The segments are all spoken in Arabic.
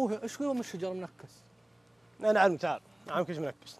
اوه إيش يوم الشجر منكس أنا أعلم تعال. أعلم كل شيء منكس.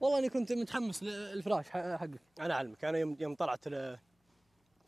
والله أني كنت متحمس للفراش حقك. أنا أعلمك. أنا يوم يوم طلعت في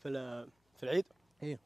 في العيد أيوه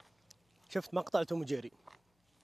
شفت مقطع لتوم وجيري.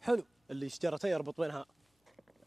حلو. اللي شجرتين يربط بينها.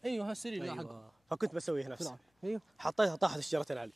أيوه هالسرير أيوة. فكنت بسويه نفسي. أيوه. حطيتها طاحت الشجرتين علي.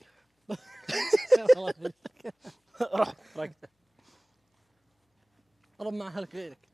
رحت ركت رب مع اهلك غيرك.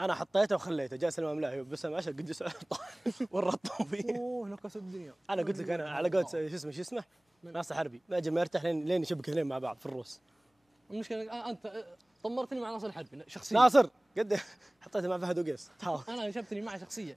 أنا حطيته وخليته جالس الامام لاهي بس ما عشان قد ورطوا فيه أوه نكس الدنيا. أنا قلت لك أنا على قولة شو اسمه شو اسمه؟ ناصر حربي. ما أجي ما يرتاح لين لين يشبك اثنين مع بعض في الروس. المشكلة أنت طمرتني مع ناصر الحربي شخصيا. ناصر قد حطيته مع فهد وقيس. أنا شبتني معه شخصيا.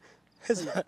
اسمع.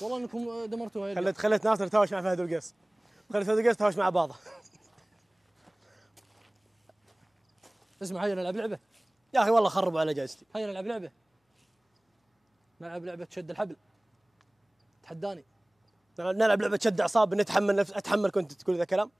والله إنكم دمرتوها. خليت خليت ناصر يتهاوش مع فهد وقيس. خليت فهد وقيس يتهاوش مع بعضه. اسمع هيا نلعب لعبة. يا أخي والله خربوا على جائزتي هيا نلعب لعبة. نلعب لعبة شد الحبل. تحداني. نلعب لعبة شد أعصاب نتحمل نفس أتحمل كنت تقول ذا كلام.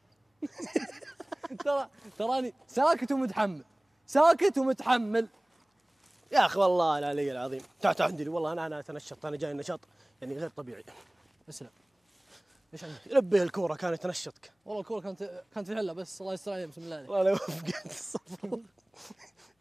ترى تراني ساكت ومتحمل. ساكت ومتحمل. يا أخي والله العلي العظيم. تعال تعال عندي. والله أنا أنا أتنشط. أنا جاي نشاط. يعني غير طبيعي. اسلم. إيش عندك؟ يلبيه الكورة كان يتنشطك والله الكورة كانت كانت في حله بس الله يستر عليه بسم الله عليك. والله لا يوفقك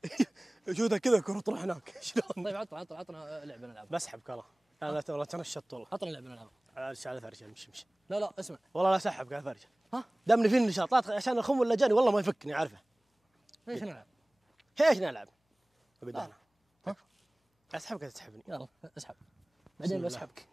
وجودها كذا الكوره تروح هناك. شلون؟ طيب عطنا عطنا عطنا لعبة نلعبها بسحبك والله أنا ترى تنشطت والله. عطنا لعبة نلعبها على على فرشه مشي مشي لا لا اسمع. والله لا اسحبك على فرشه ها؟ دامني فيني نشاط لا عشان الخم ولا جاني والله ما يفكني عارفه. إيش نلعب؟ إيش نلعب؟ ابد لا. أنا ها؟ أسحبك تسحبني؟ يلا اسحب. بعدين. بسحبك.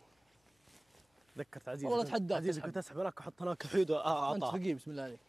تذكرت عزيز والله أتحداك عزيز. كنت أسحب هناك واحط هناك حيود أنت واعطاه ثقيل بسم الله عليك.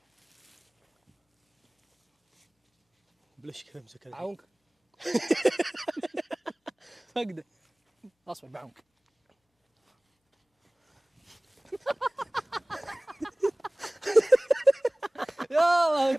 بلش كذا امسك هذه. بعونك فقده اصبر بعونك يا الله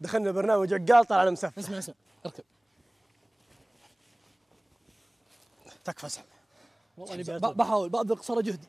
دخلنا برنامج عقال طلع على مسافه اسمع اسمع. اركب. تكفى اسحب والله اني بحاول ببذل قصارى جهدي.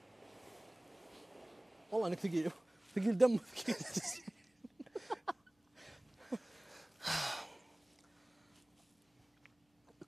والله انك ثقيل. ثقيل دم ثقيل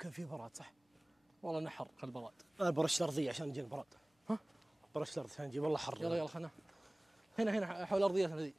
كان في براد صح؟ والله نحر خل براد. أنا برش الأرضية عشان يجينا براد. ها؟ برش الأرض عشان يجي والله حر. يلا يلا خلنا. هنا هنا حول ارضيتنا ذي.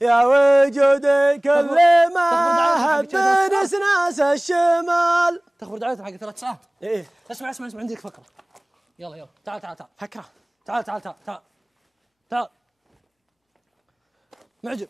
يا وجودك اللي ما هب ناس الشمال. تخبر دعايتنا حق ثلاث ساعات. إيه. اسمع اسمع اسمع عندك فكره يلا يلا. تعال تعال تعال. فكره تعال تعال تعال تعال. تعال. معجب.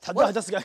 تحدى واحد اسقع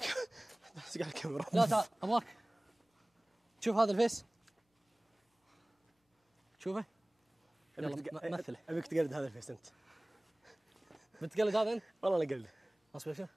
اسقع الكاميرا لا تعال. أبغاك. شوف هذا الفيس. شوفه. يلا تق- مثله. أبيك تقلد هذا الفيس أنت. بتقلد هذا أنت؟ والله أنا اقلده أصبر شوف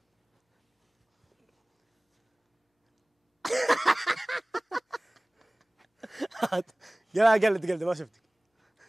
لا قلد قلد ما شفتك.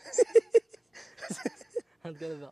انت قلد ذا؟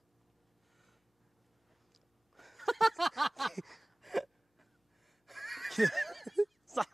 صح.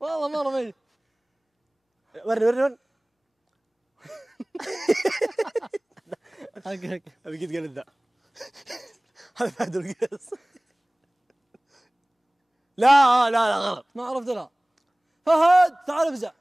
والله مره ميت ورني ورني ورني حق حق ابيك تقلد ذا. هذا فهد القيس لا لا لا غلط. ما عرفت لا. فهد تعال افزع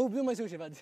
هو بدون ما يسوي شيء بعد.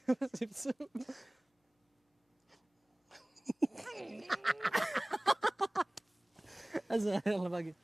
اسمع يلا باقي.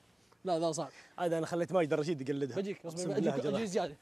لا ذا صعب. هذا أنا خليت ماجد الرشيد يقلدها. بجيك اصبر بجيك زياده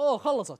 أوه خلصت.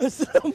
اسلم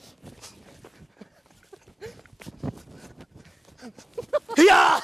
يا!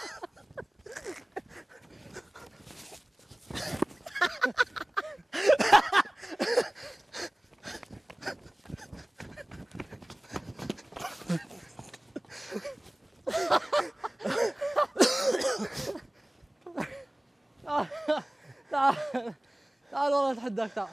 تعال والله اتحداك تعال.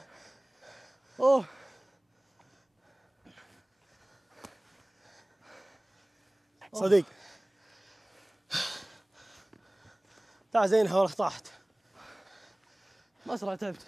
أوه. صديق. تعال زينها والله طاحت. ما اسرع تعبت.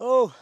أوه.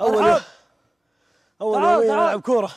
أول أرحب. أول تعال. ألعب كورة.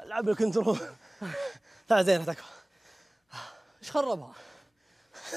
ألعب الكنترول تعال زين تكفى إيش خربها؟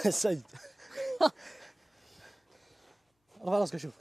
السجد رفع راسك أشوفك.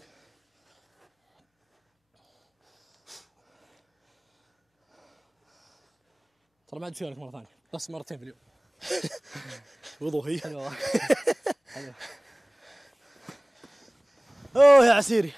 ترى ما عاد لك مرة ثانية. بس مرتين في اليوم. وضوء هي حلوة حلوة أوه يا عسيري.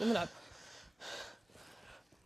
نلعب.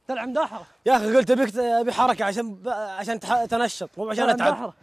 تلعب مداحرة. يا أخي قلت أبيك أبي حركة عشان عشان تنشط مو عشان أتعب.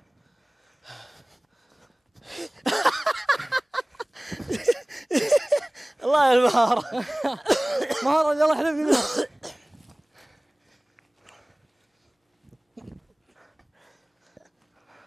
مداحرة. الله يا المهارة. مهارة يلا احلفني منها.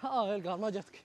آه القهر ما جتك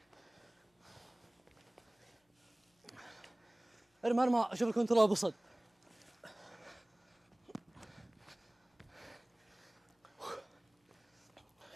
ارمى ارمى. شوف الكنترول بصد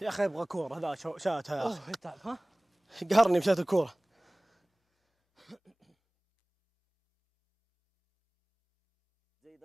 يا أخي أبغى كورة ذا شاتها يا أخي ها؟ قهرني مشات الكورة. الوقت